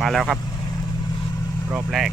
มาแล้วครับ รอบแรก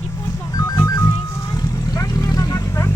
พี่พูดบอกเขาไปทางไหนก่อน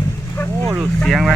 โอ้ ดูเสียงไหม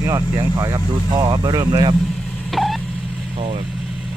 นี่อดเสียงถอยครับ ดูท่อครับเบอร์เริ่มเลยครับ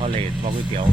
ท่อเลดบอกก๋วยเตี๋ยว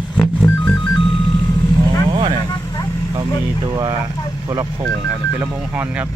อ๋อเนี่ยเขามีตัวตัวลำโพงครับเป็นลำโพงฮอนครับ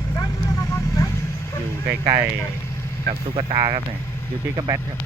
อยู่ใกล้ๆกับตุ๊กตาครับเนี่ยอยู่ที่กระแบตครับ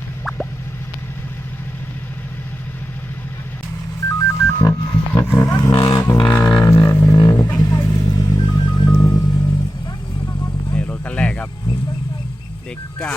นี่รถคันแรกครับ เด็กก้า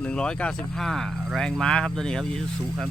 หนึ่งร้อยเก้าสิบห้าแรงม้าครับตัวนี้ครับยูซูซุครับ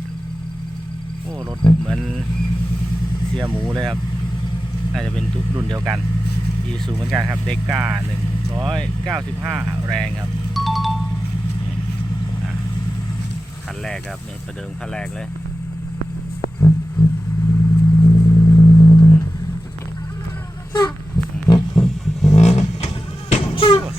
โอ้รถเหมือนเสียหมูเลยครับ น่าจะเป็นรุ่นเดียวกันยูซูเหมือนกันครับเดก้าหนึ่งร้อยเก้าสิบห้าแรงครับคันแรกครับนี่ประเดิมคันแรกเลย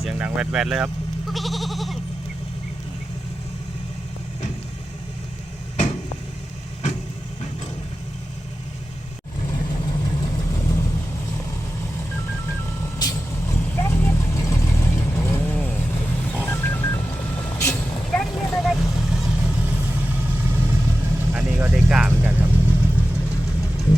เสียงดังแวดๆเลยครับ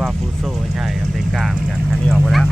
ว่าฟูโซ่ใช่ครับเด้กล้าเหมือนกันคันนี้ออกไปแล้ว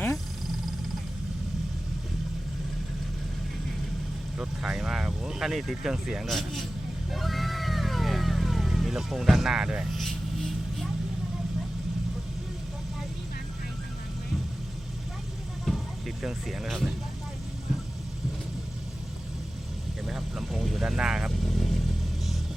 ฮะรถไถ คันนี้ติดเครื่องเสียงด้วยมีลำโพงด้านหน้าด้วยติดเครื่องเสียงด้วยครับเนี่ยเห็นไหมครับลำโพงอยู่ด้านหน้าครับ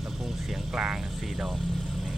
ลำโพงเสียงกลางสี่ดอกนี่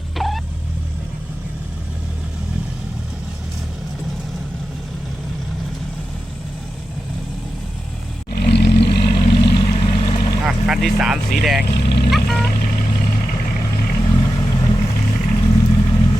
อะคั นที่สามสีแดง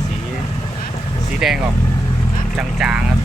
สี สีแดงออก จางๆครับ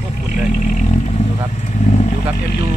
พวกคุณเลย ดูครับ อยู่กับ MU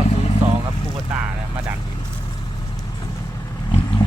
4902 ครับคูเปต้านะมาดักดิน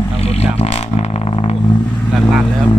ทางรถดำลั่นๆเลยครับ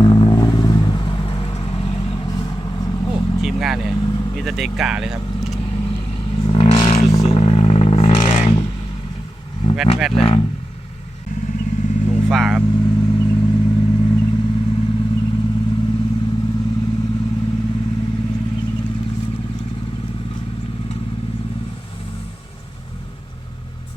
โอ้ทีมงานเนี่ย มีแต่เด็กกาเลยครับ สุดๆสีแดง แวดๆเลย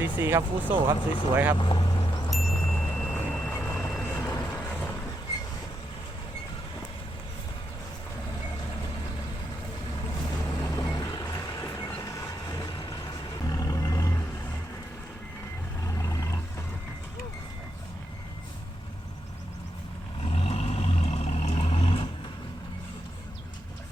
ทีซีครับฟูโซครับสวยๆครับ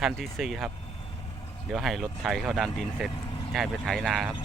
ขั้นที่สี่ครับ เดี๋ยวให้รถไถเข้าดันดินเสร็จให้ไปไถนาครับ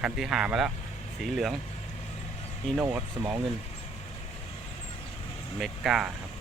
ขั้นที่หามาแล้ว สีเหลือง ฮีโน่ครับสมองเงิน เมกาครับ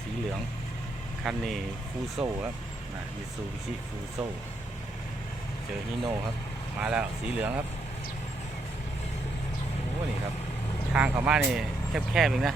สีเหลือง คันนี้ฟูโซครับนะมิซูบิชิฟูโซเจอฮีโน่ครับ มาแล้วสีเหลืองครับ โอ้นี่ครับ ทางเขามานี่แคบๆเองนะ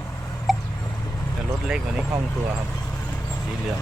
แต่รถเล็กกว่านี้คล่องตัวครับ สีเหลือง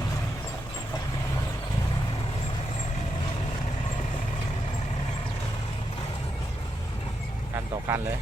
ต่อกันเลย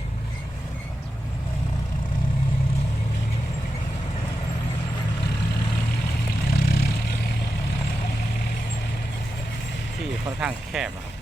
ที่ค่อนข้างแคบนะครับ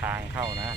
ทางเข้านะ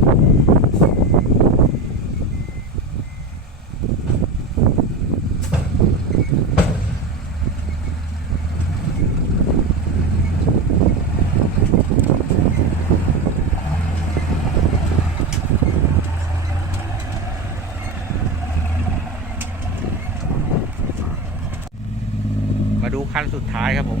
คันสุดท้ายครับผม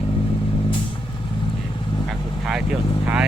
คันสุดท้ายเที่ยวสุดท้าย